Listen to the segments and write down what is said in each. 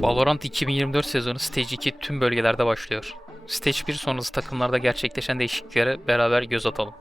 Valorant 2024 sezonu Stage 2 tüm bölgelerde başlıyor. Stage 1 sonrası takımlarda gerçekleşen değişikliklere beraber göz atalım.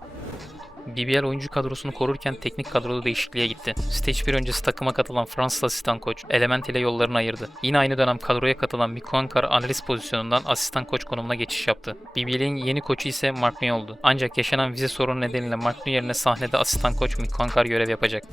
BBL oyuncu kadrosunu korurken teknik kadroda değişikliğe gitti. Stage 1 öncesi takıma katılan Fransız asistan koç Element ile yollarını ayırdı. Yine aynı dönem kadroya katılan Miko Ankar analist pozisyonundan asistan koç konumuna geçiş yaptı. BBL'in yeni koçu ise Mark Ney oldu. Ancak yaşanan vize sorunu nedeniyle Mark Ney yerine sahnede asistan koç Miko Ankar görev yapacak.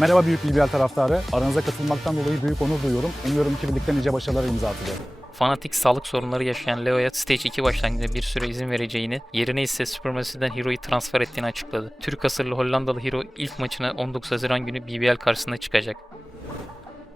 Merhaba Büyük BBL taraftarı. Aranıza katılmaktan dolayı büyük onur duyuyorum. Umuyorum ki birlikte nice başarılara imza atacağız. Fanatik sağlık sorunları yaşayan Leo'ya Stage 2 başlangıcında bir süre izin vereceğini, yerine ise Supremacy'den Hero'yu transfer ettiğini açıkladı. Türk asıllı Hollandalı Hero ilk maçına 19 Haziran günü BBL karşısında çıkacak.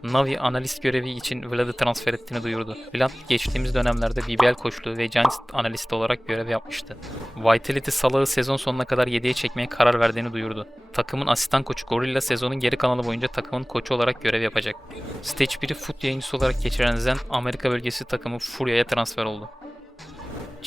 Navi analist görevi için Vlad'ı transfer ettiğini duyurdu. Vlad geçtiğimiz dönemlerde BBL koçluğu ve Giants analisti olarak görev yapmıştı. Vitality Salah'ı sezon sonuna kadar 7'ye çekmeye karar verdiğini duyurdu. Takımın asistan koçu Gorilla sezonun geri kalanı boyunca takımın koçu olarak görev yapacak. Stage 1'i FUT yayıncısı olarak geçiren Zen, Amerika bölgesi takımı Furia'ya transfer oldu.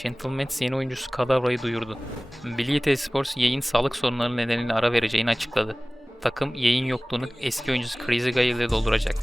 Gentleman's yeni oyuncusu Kadavra'yı duyurdu. Billiet Esports yayın sağlık sorunları nedeniyle ara vereceğini açıkladı. Takım yayın yokluğunu eski oyuncusu Crazy Guy ile dolduracak.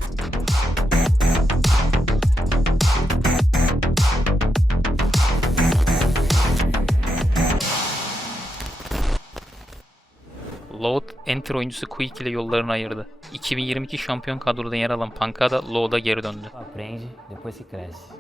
Loud, Enter oyuncusu Quick ile yollarını ayırdı. 2022 şampiyon kadroda yer alan Pancada Loud'a geri döndü. Aprende, depois se cresce.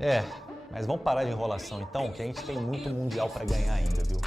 É, mas vamos parar de enrolação então, que a gente tem muito mundial pra ganhar ainda, viu?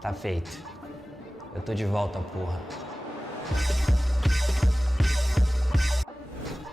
Tá feito. Eu tô de volta, porra.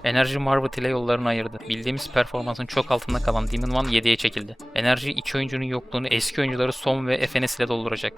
Enerji Marvet ile yollarını ayırdı. Bildiğimiz performansın çok altında kalan Demon One 7'ye çekildi. Enerji iki oyuncunun yokluğunu eski oyuncuları Som ve FNS ile dolduracak.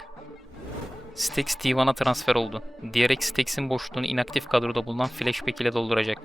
Stax T1'a transfer oldu. DRX Stax'in boşluğunu inaktif kadroda bulunan Flashback ile dolduracak.